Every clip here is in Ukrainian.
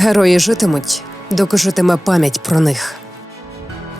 Герої житимуть, доки житиме пам'ять про них.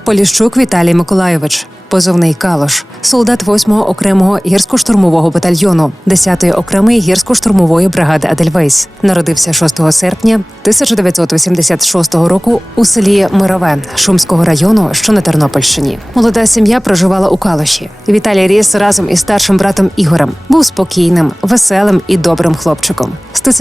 Поліщук Віталій Миколайович, позовний Калош, солдат 8-го окремого гірсько-штурмового батальйону 10-ї окремої гірсько-штурмової бригади Адельвейс. Народився 6 серпня 1986 року у селі Мирове Шумського району, що на Тернопільщині. Молода сім'я проживала у Калоші. Віталій ріс разом із старшим братом Ігорем. Був спокійним, веселим і добрим хлопчиком. З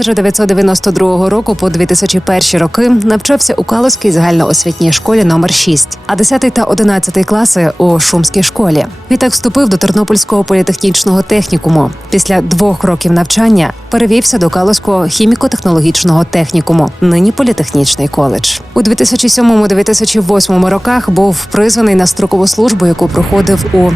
1992 року по 2001 роки навчався у Калоській загальноосвітній школі номер 6, а 10 та 11 класи у Шумській школі. Відтак вступив до Тернопільського політехнічного технікуму. Після двох років навчання перевівся до Калоського хіміко-технологічного технікуму, нині політехнічний коледж. У 2007-2008 роках був призваний на строкову службу, яку проходив у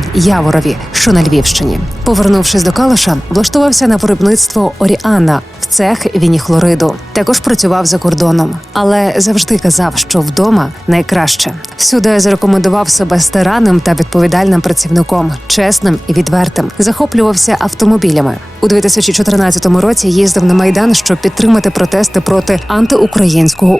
Яворові, що на Львівщині. Повернувшись до Калоша, влаштувався на виробництво Оріана цех вініхлориду. Також працював за кордоном, але завжди казав, що вдома найкраще. Всюди зарекомендував себе старанним та відповідальним працівником, чесним і відвертим. Захоплювався автомобілями. У 2014 році їздив на майдан, щоб підтримати протести проти антиукраїнського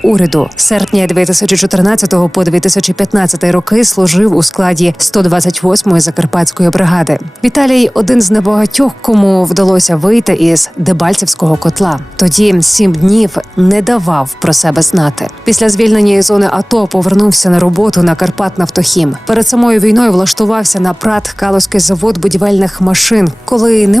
уряду. З серпня 2014 по 2015 роки служив у складі 128-ї закарпатської бригади. Віталій один з небагатьох, кому вдалося вийти із Дебальцевського котла. Тоді сім днів не давав про себе знати. Після звільнення із зони АТО повернувся на роботу на Карпатнафтохім. Перед самою війною влаштувався на прат Калоський завод будівельних машин. Коли не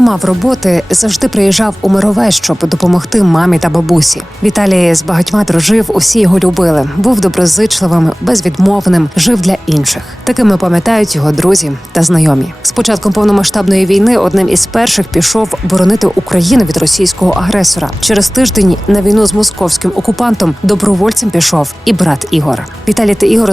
мав роботи, завжди приїжджав у Мирове, щоб допомогти мамі та бабусі. Віталій з багатьма дружив, усі його любили. Був доброзичливим, безвідмовним, жив для інших. Такими пам'ятають його друзі та знайомі. Початком повномасштабної війни одним із перших пішов боронити Україну від російського агресора. Через тиждень на війну з московським окупантом добровольцем пішов і брат Ігор. Віталій та Ігор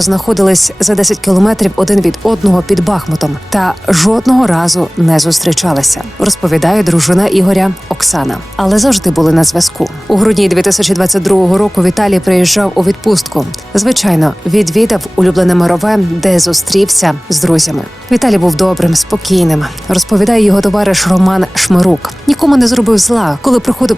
знаходились за 10 кілометрів один від одного під Бахмутом та жодного разу не зустрічалися. Розповідає дружина Ігоря Оксана, але завжди були на зв'язку. У грудні 2022 року Віталій приїжджав у відпустку. Звичайно, відвідав улюблене мирове, де зустрівся з друзями. Віталій був добрим, спокійним. Розповідає його товариш Роман Шмирук. Нікому не зробив зла. Коли приходив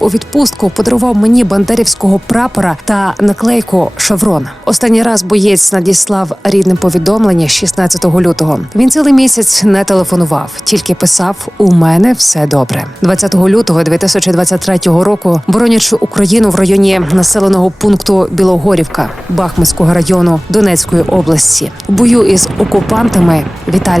у відпустку, подарував мені бандерівського прапора та наклейку Шеврон. Останній раз боєць надіслав рідним повідомлення 16 лютого. Він цілий місяць не телефонував, тільки писав: У мене все добре. 20 лютого 2023 року, боронячи Україну в районі населеного пункту Білогорівка Бахмутського району Донецької області, в бою із окупантами Віталій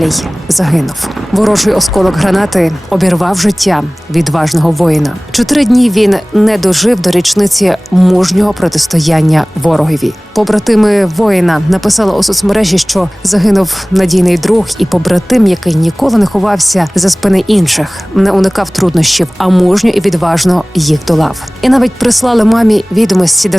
我不能接受。Загинув. Ворожий осколок гранати обірвав життя відважного воїна. Чотири дні він не дожив до річниці мужнього протистояння ворогові. Побратими воїна написали у соцмережі, що загинув надійний друг і побратим, який ніколи не ховався за спини інших, не уникав труднощів, а мужньо і відважно їх долав. І навіть прислали мамі відомості, де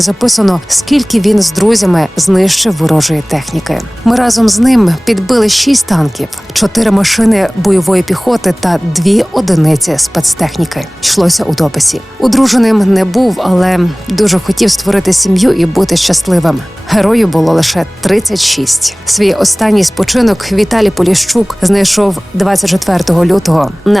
записано, скільки він з друзями знищив ворожої техніки. Ми разом з ним підбили шість танків, чотири машини бойової піхоти та дві одиниці спецтехніки. Йшлося у дописі. Одруженим не був, але дуже хотів створити сім'ю і бути щасливим. Герою було лише 36. Свій останній спочинок Віталій Поліщук знайшов 24 лютого на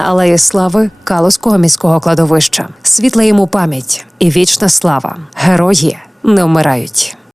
алеї слави Калуського міського кладовища. Світла йому пам'ять і вічна слава. Герої не вмирають.